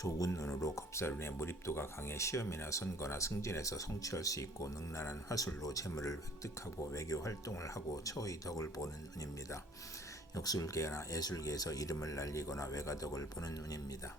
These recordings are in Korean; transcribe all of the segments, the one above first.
좋은 눈으로 겁살운의 몰입도가 강해 시험이나 선거나 승진에서 성취할 수 있고 능란한 화술로 재물을 획득하고 외교 활동을 하고 처의 덕을 보는 운입니다. 역술계나 예술계에서 이름을 날리거나 외가덕을 보는 운입니다.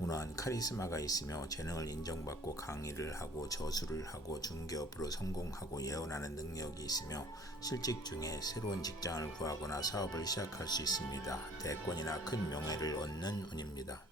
운화한 카리스마가 있으며 재능을 인정받고 강의를 하고 저술을 하고 중개업으로 성공하고 예언하는 능력이 있으며 실직 중에 새로운 직장을 구하거나 사업을 시작할 수 있습니다. 대권이나 큰 명예를 얻는 운입니다.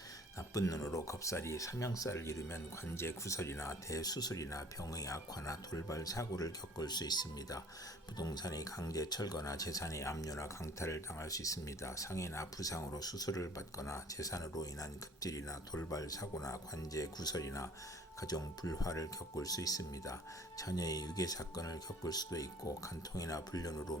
나쁜 눈으로 겁살이 삼형살을 이루면 관제 구설이나 대수술이나 병의 악화나 돌발 사고를 겪을 수 있습니다. 부동산이 강제 철거나 재산의 압류나 강탈을 당할 수 있습니다. 상해나 부상으로 수술을 받거나 재산으로 인한 급질이나 돌발 사고나 관제 구설이나 가정 불화를 겪을 수 있습니다. 자녀의 유괴 사건을 겪을 수도 있고 간통이나 불륜으로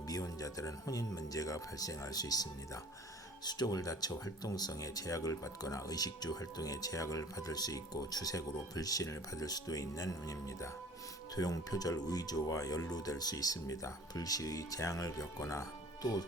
미혼자들은 혼인 문제가 발생할 수 있습니다. 수족을 다쳐 활동성에 제약을 받거나 의식주 활동에 제약을 받을 수 있고 주색으로 불신을 받을 수도 있는 운입니다. 도용 표절 의조와 연루될 수 있습니다. 불시의 재앙을 겪거나 또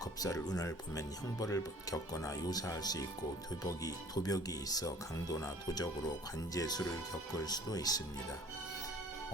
겁살 운을 보면 형벌을 겪거나 요사할 수 있고 도벽이 도벽이 있어 강도나 도적으로 관제수를 겪을 수도 있습니다.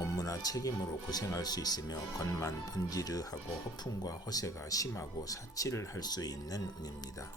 업무나 책임으로 고생할 수 있으며 겉만 번지르하고 허풍과 허세가 심하고 사치를 할 수 있는 운입니다.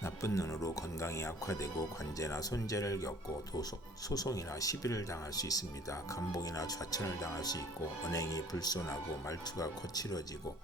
나쁜 눈으로 건강이 악화되고 관제나 손재를 겪고 도속, 소송이나 시비를 당할 수 있습니다. 감봉이나 좌천을 당할 수 있고 언행이 불손하고 말투가 거칠어지고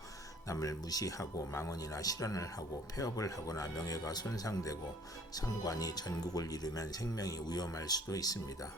남을 무시하고 망언이나 실언을 하고 폐업을 하거나 명예가 손상되고 상관이 전국을 잃으면 생명이 위험할 수도 있습니다.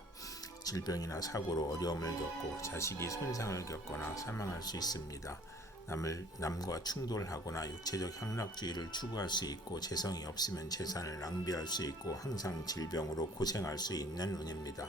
질병이나 사고로 어려움을 겪고 자식이 손상을 겪거나 사망할 수 있습니다. 남을 남과 충돌하거나 육체적 향락주의를 추구할 수 있고 재성이 없으면 재산을 낭비할 수 있고 항상 질병으로 고생할 수 있는 운입니다.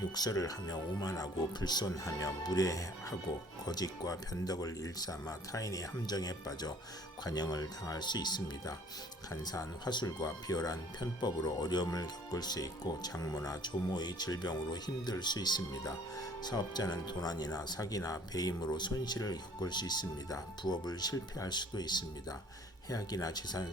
욕설을 하며 오만하고 불손하며 무례하고 거짓과 변덕을 일삼아 타인의 함정에 빠져 관영을 당할 수 있습니다. 간사한 화술과 비열한 편법으로 어려움을 겪을 수 있고 장모나 조모의 질병으로 힘들 수 있습니다. 사업자는 도난이나 사기나 배임으로 손실을 겪을 수 있습니다. 부업을 실패할 수도 있습니다. 해악이나 재산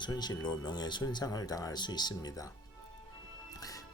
손실로 명예 손상을 당할 수 있습니다.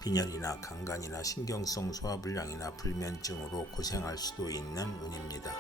빈혈이나 강간이나 신경성 소화불량이나 불면증으로 고생할 수도 있는 운입니다.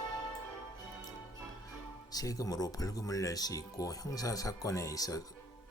세금으로 벌금을 낼 수 있고 형사 사건에 있어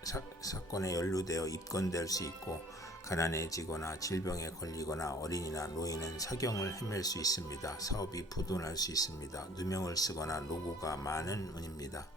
사, 사건에 연루되어 입건될 수 있고 가난해지거나 질병에 걸리거나 어린이나 노인은 사경을 헤맬 수 있습니다. 사업이 부도날 수 있습니다. 누명을 쓰거나 노고가 많은 운입니다.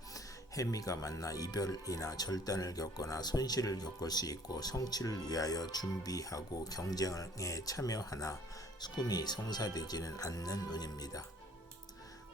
해미가 만나 이별이나 절단을 겪거나 손실을 겪을 수 있고 성취를 위하여 준비하고 경쟁에 참여하나 수금이 성사되지는 않는 운입니다.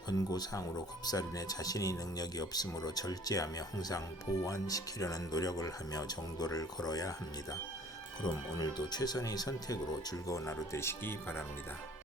권고사항으로 겁살인의 자신이 능력이 없으므로 절제하며 항상 보완시키려는 노력을 하며 정도를 걸어야 합니다. 그럼 오늘도 최선의 선택으로 즐거운 하루 되시기 바랍니다.